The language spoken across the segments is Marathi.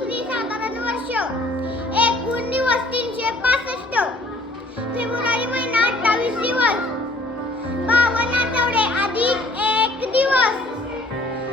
दुसरी साधारण वर्ष. एकूण दिवस तीनशे पासष्ट. फेब्रुवारी महिना अठ्ठावीस दिवस. बावन्न आठवडे अधिक एक दिवस.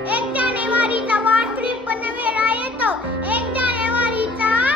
एक जानेवारीचा वार त्रेपन्न वेळा येतो. एक जानेवारीचा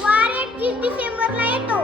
वार एकतीस डिसेंबरला येतो.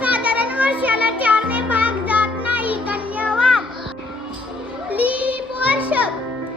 साधारण वर्षाला चारने भाग जात नाही. धन्यवाद. लीप वर्ष.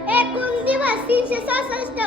एकूण दिवस तीनशे सहासष्ट.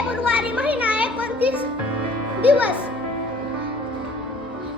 फेब्रुवारी महिना एकोणतीस दिवस.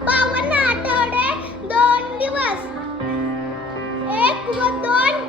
बावन्न आठवडे दोन दिवस. एक व दोन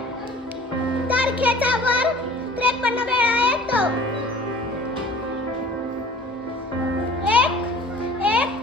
तारखेचा वर त्रेपन्न वेळा येतो. एक एक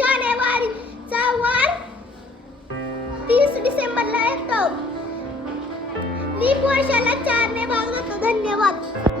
जानेवारीचा वर तीस डिसेंबरला येतो. मी वर्षाला चारने भाग जातो धन्यवाद.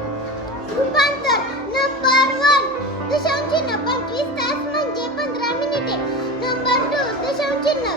रूपांतर नंबर वन दशांश चिन्ह पंचवीस तास म्हणजे पंधरा मिनिटे. नंबर टू दशांश चिन्ह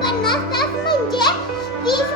पन्नास तास म्हणजे तीस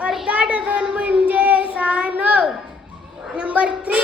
अर्धा डझन म्हणजे सहा नग नंबर थ्री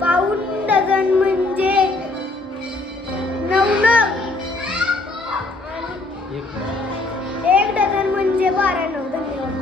पाऊण डझन म्हणजे नऊ नग एक डझन म्हणजे बारा नग धन्यवाद.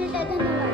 现在看到了。